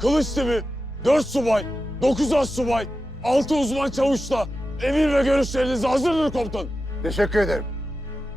Kılıç Timi, 4 subay, 9 az subay, 6 uzman çavuşla emir ve görüşleriniz hazırdır komutan. Teşekkür ederim.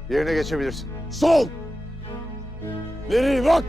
Yerine geçebilirsin. Sol! Nereye bak!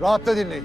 Rahatla dinleyin.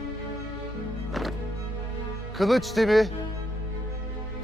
Kılıç timi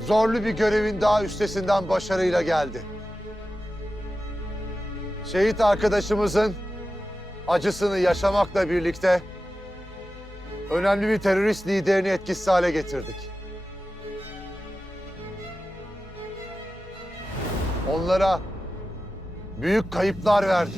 zorlu bir görevin daha üstesinden başarıyla geldi. Şehit arkadaşımızın acısını yaşamakla birlikte önemli bir terörist liderini etkisiz hale getirdik. Onlara büyük kayıplar verdi.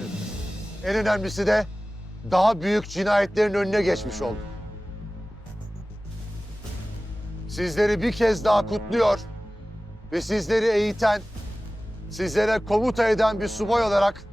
En önemlisi de daha büyük cinayetlerin önüne geçmiş olduk. Sizleri bir kez daha kutluyor ve sizleri eğiten, sizlere komuta eden bir subay olarak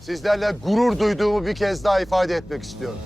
sizlerle gurur duyduğumu bir kez daha ifade etmek istiyorum.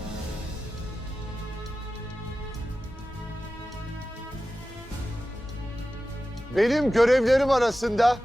Benim görevlerim arasında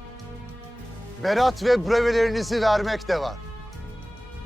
berat ve brevelerinizi vermek de var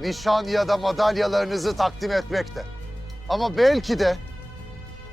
nişan ya da madalyalarınızı takdim etmekte. Ama belki de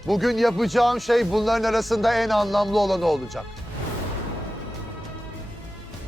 bugün yapacağım şey bunların arasında en anlamlı olanı olacak.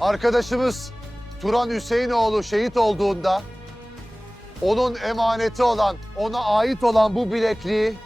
Arkadaşımız Turan Hüseyinoğlu şehit olduğunda onun emaneti olan, ona ait olan bu bilekliği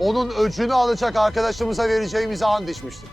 onun öcünü alacak arkadaşımıza vereceğimize and içmiştik.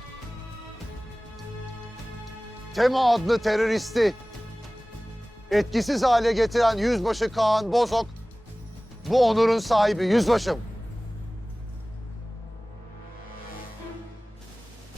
Tema adlı teröristi etkisiz hale getiren Yüzbaşı Kaan Bozok bu onurun sahibi Yüzbaşım.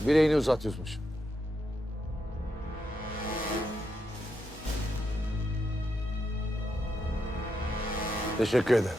Bileğini uzat Yüzbaşım. Teşekkür ederim.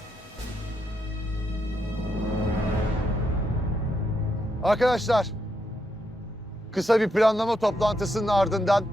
Arkadaşlar, kısa bir planlama toplantısının ardından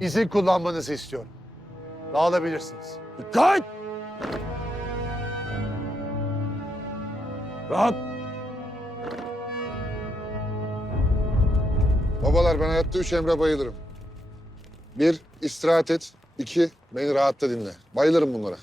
izin kullanmanızı istiyorum. Dağılabilirsiniz. Dikkat! Rahat! Babalar ben hayatta üç emre bayılırım. Bir, istirahat et. İki, beni rahatta dinle. Bayılırım bunlara.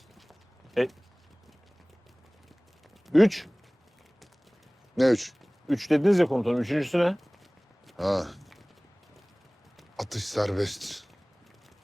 Üç. Ne üç? Üç dediniz ya komutanım. Üçüncüsü ne? Ha. Atış serbest.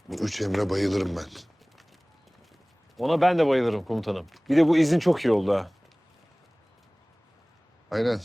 Bu üç emre bayılırım ben. Ona ben de bayılırım komutanım. Bir de bu izin çok iyi oldu ha. Aynen.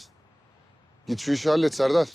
Git şu işi hallet Serdar.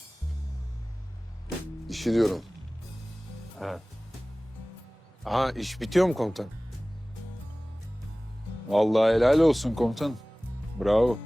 İşi diyorum. Aha iş bitiyor mu komutan? Vallahi helal olsun komutan. Bravo.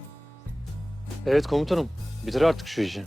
Evet komutanım. Bitir artık şu işi.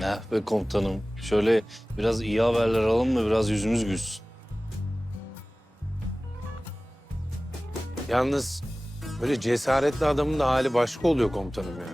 Eh be komutanım. Şöyle biraz iyi haberler alalım mı biraz yüzümüz gülsün. Yalnız böyle cesaretli adamın da hali başka oluyor komutanım ya.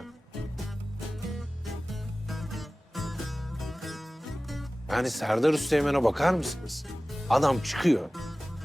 Yani Serdar Üsteğmen'e bakar mısınız? Adam çıkıyor.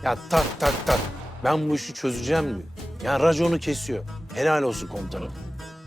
Ya tak tak tak. Ben bu işi çözeceğim diyor. Ya raconu kesiyor. Helal olsun komutanım.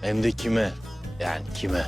Hem de kime? Yani kime?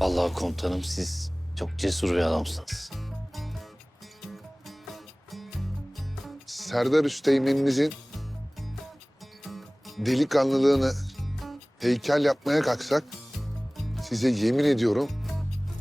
Vallahi komutanım siz çok cesur bir adamsınız. Serdar Üsteğmen'inizin delikanlılığını heykel yapmaya kalksak size yemin ediyorum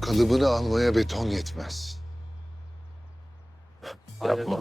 kalıbını almaya beton yetmez. Yapma.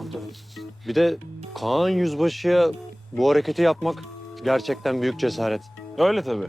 Bir de Kaan Yüzbaşı'ya bu hareketi yapmak gerçekten büyük cesaret. Öyle tabii.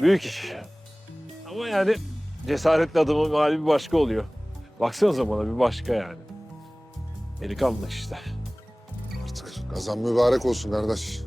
Büyük iş. Ama yani cesaretli adamın hali bir başka oluyor. Baksanıza bana bir başka yani. Delikanlı işte. Artık kazan mübarek olsun kardeş.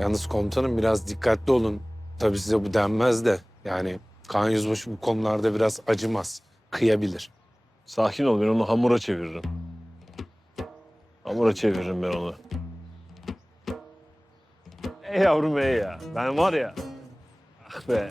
Yalnız komutanım biraz dikkatli olun. Tabii size bu denmez de. Yani Kaan Yüzbaşı bu konularda biraz acımaz. Kıyabilir. Sakin ol ben onu hamura çeviririm. Hamura çeviririm ben onu. Ey yavrum ey ya. Ben var ya. Ah be.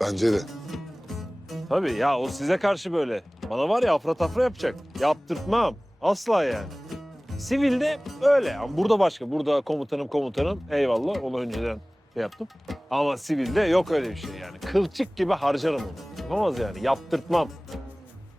Bence de. Tabii ya o size karşı böyle. Bana var ya afra tafra yapacak. Yaptırtmam. Asla yani. Sivilde öyle. Ama burada başka. Burada komutanım komutanım. Eyvallah. Onu önceden şey yaptım. Ama sivilde yok öyle bir şey yani. Kılçık gibi harcarım onu. Yapamaz yani. Yaptırtmam.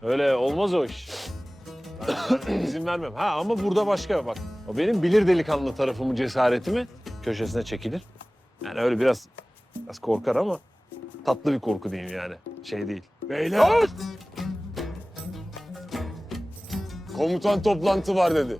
Öyle olmaz o iş. Ben, ben izin vermem. Ha ama burada başka bak. O benim bilir delikanlı tarafımı, cesaretimi köşesine çekilir. Yani öyle biraz biraz korkar ama tatlı bir korku diyeyim yani. Şey değil. Beyler! Komutan toplantı var dedi.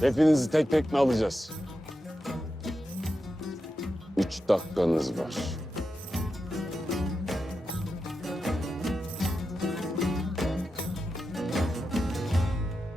Hepinizi tek tek mi alacağız? Üç dakikanız var.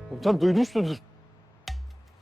Komutan duymuşsunuz.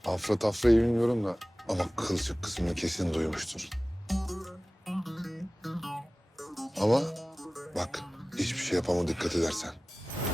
Afra tafrayı bilmiyorum da ama kılçık kısmını kesin duymuştur. Ama bak hiçbir şey yapama dikkat edersen.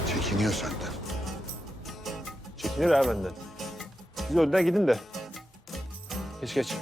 Çekiniyor senden. Çekinir ha benden. Siz önden gidin de. Geç geç.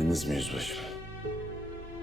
Eğlendiniz mi yüzbaşım?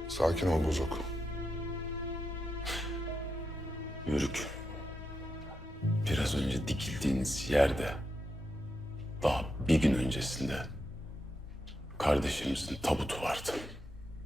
Sakin ol bozok. Yörük. Biraz önce dikildiğiniz yerde daha bir gün öncesinde kardeşimizin tabutu vardı.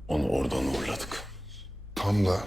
Onu oradan uğurladık. Tam da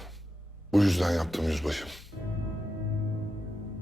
bu yüzden yaptım yüzbaşım.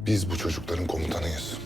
Biz bu çocukların komutanıyız.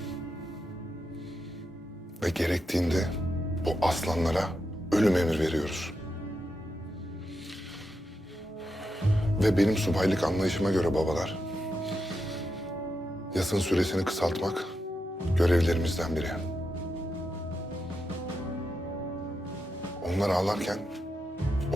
Ve gerektiğinde bu aslanlara ölüm emir veriyoruz. Ve benim subaylık anlayışıma göre babalar, yasın süresini kısaltmak görevlerimizden biri. Onlar ağlarken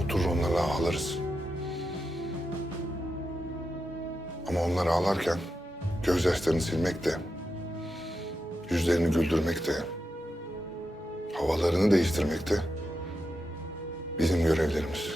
oturur onlarla ağlarız. Ama onlar ağlarken gözyaşlarını silmek de, yüzlerini güldürmek de, havalarını değiştirmek de bizim görevlerimiz.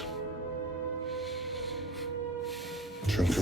Çünkü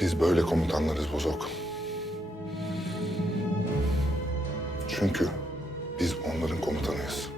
biz böyle komutanlarız Bozok. Çünkü biz onların komutanıyız.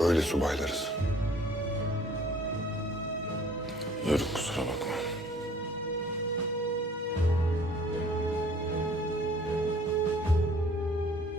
Böyle subaylarız. Yörük kusura bakma.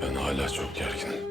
Ben hala çok gerginim.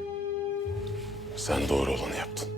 Sen doğru olanı yaptın.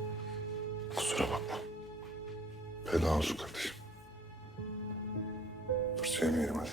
Kusura bakma. Feda olsun kardeşim. Dur sevmeyelim hadi.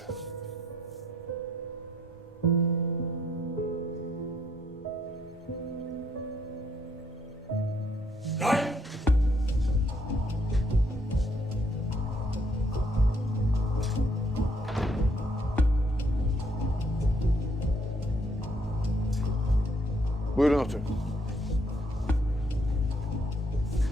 Buyurun oturun.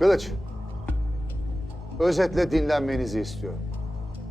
Kılıç. Özetle dinlenmenizi istiyorum.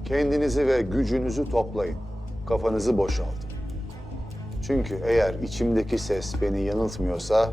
Kendinizi ve gücünüzü toplayın. Kafanızı boşaltın. Çünkü eğer içimdeki ses beni yanıltmıyorsa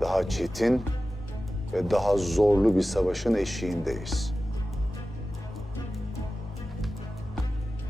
daha çetin ve daha zorlu bir savaşın eşiğindeyiz.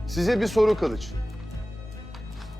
Size bir soru Kılıç.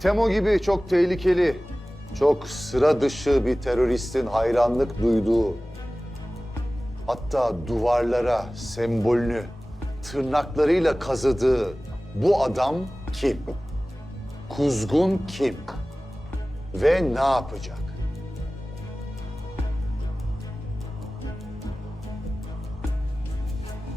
Temo gibi çok tehlikeli, çok sıra dışı bir teröristin hayranlık duyduğu, hatta duvarlara sembolünü tırnaklarıyla kazıdığı bu adam kim? Kuzgun kim? Ve ne yapacak?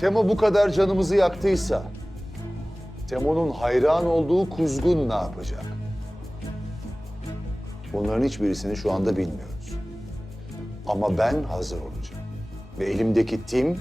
Temo bu kadar canımızı yaktıysa, Temo'nun hayran olduğu kuzgun ne yapacak? Bunların hiçbirisini şu anda bilmiyoruz. Ama ben hazır olacağım. Ve elimdeki tim,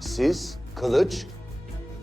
siz, kılıç,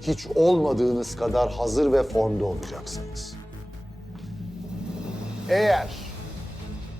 hiç olmadığınız kadar hazır ve formda olacaksınız. Eğer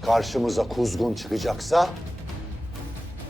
karşımıza kuzgun çıkacaksa,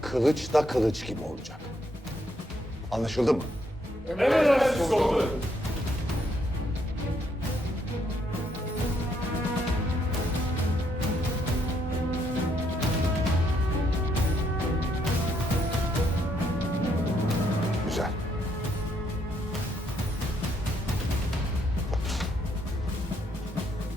kılıç da kılıç gibi olacak. Anlaşıldı mı? Güzel.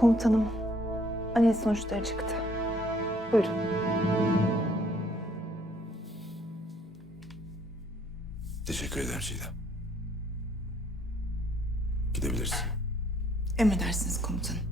Komutanım, analiz sonuçları çıktı. Buyurun. Teşekkür ederim Çiğdem. Gidebilirsin. Emredersiniz komutanım.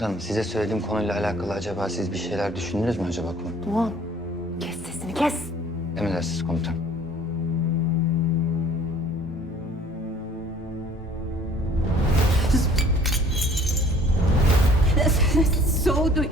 Komutanım size söylediğim konuyla alakalı acaba siz bir şeyler düşündünüz mü acaba komutanım? Doğan, kes sesini, kes. Emredersiniz komutanım. Soğudu.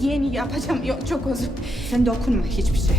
Yeni yapacağım. Yok çok özür. Sen dokunma hiçbir şey.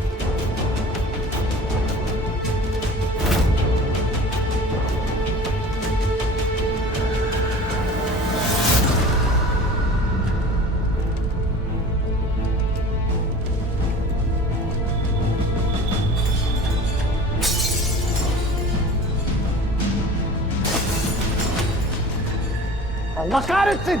Allah kahretsin!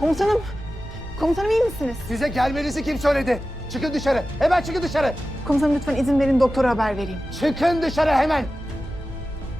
Komutanım, komutanım iyi misiniz? Size gelmenizi kim söyledi? Çıkın dışarı. Hemen çıkın dışarı. Komutanım lütfen izin verin doktora haber vereyim. Çıkın dışarı hemen.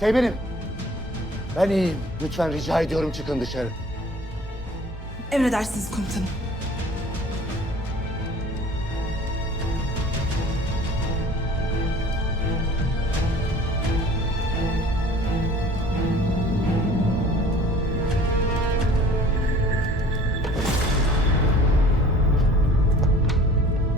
Teğmenim. Ben iyiyim. Lütfen rica ediyorum çıkın dışarı. Emredersiniz komutanım.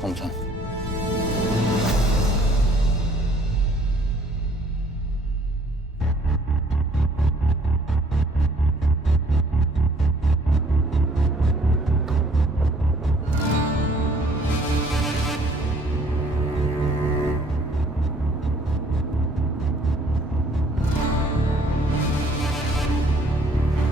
放不出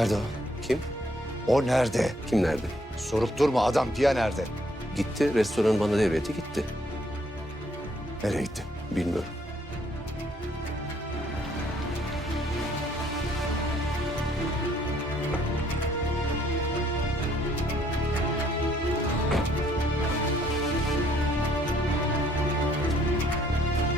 Nerede o? Kim? O nerede? Kim nerede? Sorup durma adam diye nerede? Gitti, restoranı bana devretti gitti. Nereye gitti? Bilmiyorum.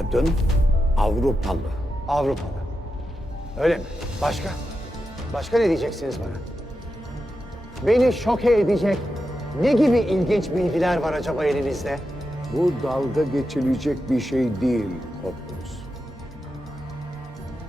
Kadın Avrupalı. Avrupalı. Öyle mi? Başka? Başka ne diyeceksiniz bana? Beni şoke edecek ne gibi ilginç bilgiler var acaba elinizde? Bu dalga geçilecek bir şey değil Kopuz.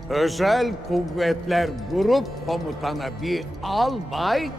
Özel Kuvvetler Grup Komutanı bir albay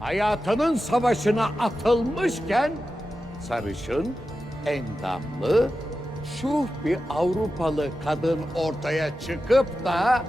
hayatının savaşına atılmışken sarışın, endamlı, şuh bir Avrupalı kadın ortaya çıkıp da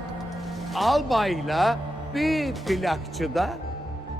albayla bir plakçıda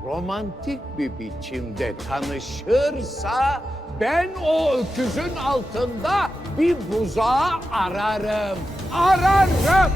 romantik bir biçimde tanışırsa ben o öküzün altında bir buzağı ararım. Ararım.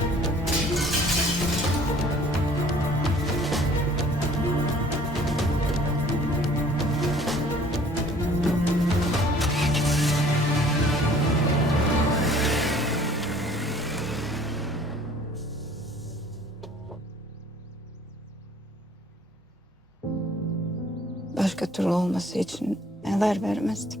Başka türlü olması için neler vermezdim.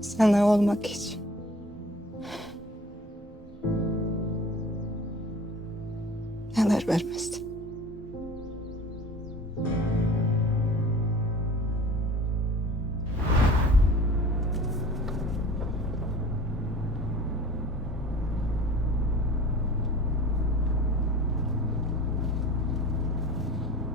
Sana olmak için. Neler vermezdim.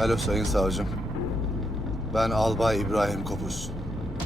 Alo Sayın Savcım. Ben Albay İbrahim Kopuz.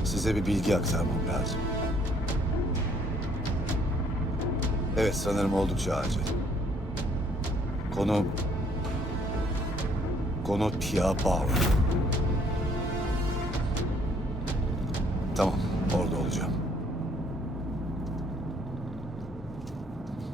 Size bir bilgi aktarmam lazım. Evet sanırım oldukça acil. Konu... Konu Pia Power. Tamam, orada olacağım.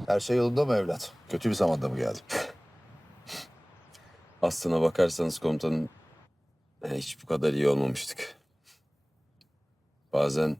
Her şey yolunda mı evlat? Kötü bir zamanda mı geldim? Aslına bakarsanız komutanım e, hiç bu kadar iyi olmamıştık. Bazen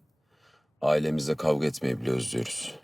ailemizle kavga etmeyi bile özlüyoruz.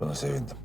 Buna sevindim.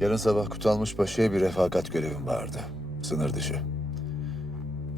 Yarın sabah Kutalmışbaşı'ya bir refakat görevim vardı. Sınır dışı.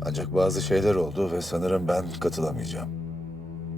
Ancak bazı şeyler oldu ve sanırım ben katılamayacağım.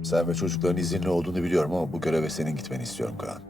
Sen ve çocukların izinli olduğunu biliyorum ama bu göreve senin gitmeni istiyorum Kaan.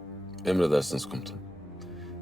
Emredersiniz komutanım.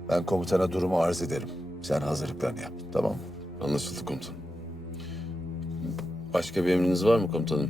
Ben komutana durumu arz ederim. Sen hazırlıklarını yap, tamam mı? Anlaşıldı komutanım. Başka bir emriniz var mı komutanım?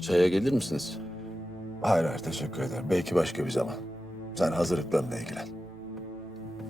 Çaya gelir misiniz? Hayır hayır, teşekkür ederim. Belki başka bir zaman. Sen hazırlıklarınla ilgilen.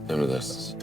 Emredersiniz.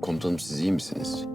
Komutanım siz iyi misiniz?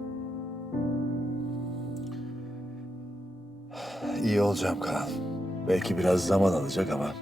İyi olacağım Kaan. Belki biraz zaman alacak ama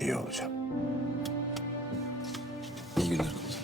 iyi olacağım. İyi günler komutanım.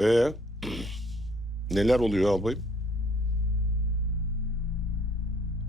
Ee, neler oluyor albayım?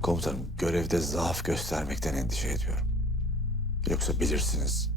Komutanım görevde zaaf göstermekten endişe ediyorum. Yoksa bilirsiniz.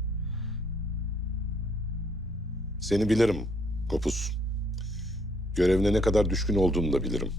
Seni bilirim Kopuz. Görevine ne kadar düşkün olduğunu da bilirim.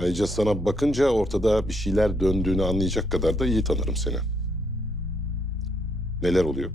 Ayrıca sana bakınca ortada bir şeyler döndüğünü anlayacak kadar da iyi tanırım seni. Neler oluyor?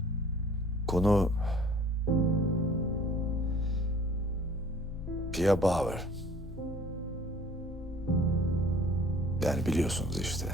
Konu... Pia Bauer. Yani biliyorsunuz işte.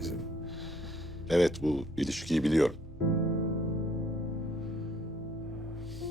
Bizim Evet bu ilişkiyi biliyorum.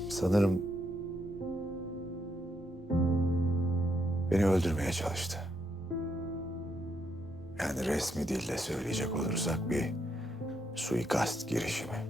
sanırım... Beni öldürmeye çalıştı. Yani resmi dille söyleyecek olursak bir suikast girişimi.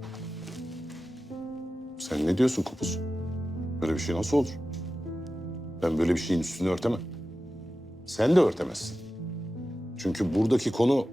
Sen ne diyorsun Kopuz? Böyle bir şey nasıl olur? Ben böyle bir şeyin üstünü örtemem. Sen de örtemezsin. Çünkü buradaki konu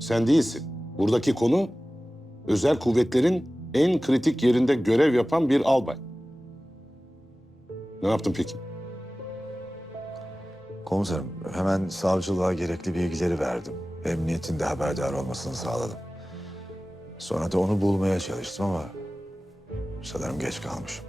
sen değilsin. Buradaki konu özel kuvvetlerin en kritik yerinde görev yapan bir albay. Ne yaptın peki? Komutanım, hemen savcılığa gerekli bilgileri verdim. Emniyetin de haberdar olmasını sağladım. Sonra da onu bulmaya çalıştım ama sanırım geç kalmışım.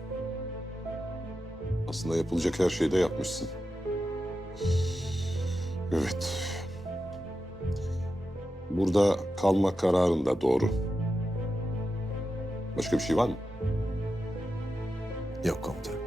Aslında yapılacak her şeyi de yapmışsın. Evet. Burada kalma kararın da doğru. Başka bir şey var mı? Yok komutanım.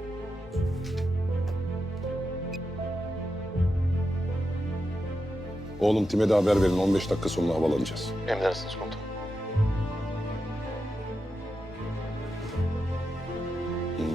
Oğlum Tim'e de haber verin. 15 dakika sonra havalanacağız. Emredersiniz komutanım.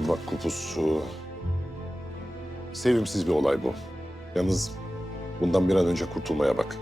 Bak kupus. Sevimsiz bir olay bu. Yalnız bundan bir an önce kurtulmaya bak.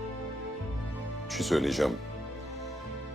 Bir şey söyleyeceğim.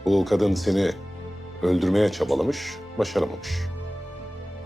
Bu kadın seni öldürmeye çabalamış, başaramamış.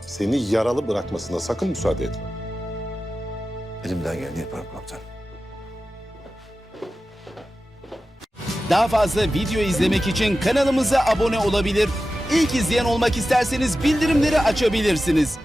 Seni yaralı bırakmasına sakın müsaade etme. Elimden geleni yaparım komutanım. Daha fazla video izlemek için kanalımıza abone olabilir. İlk izleyen olmak isterseniz bildirimleri açabilirsiniz.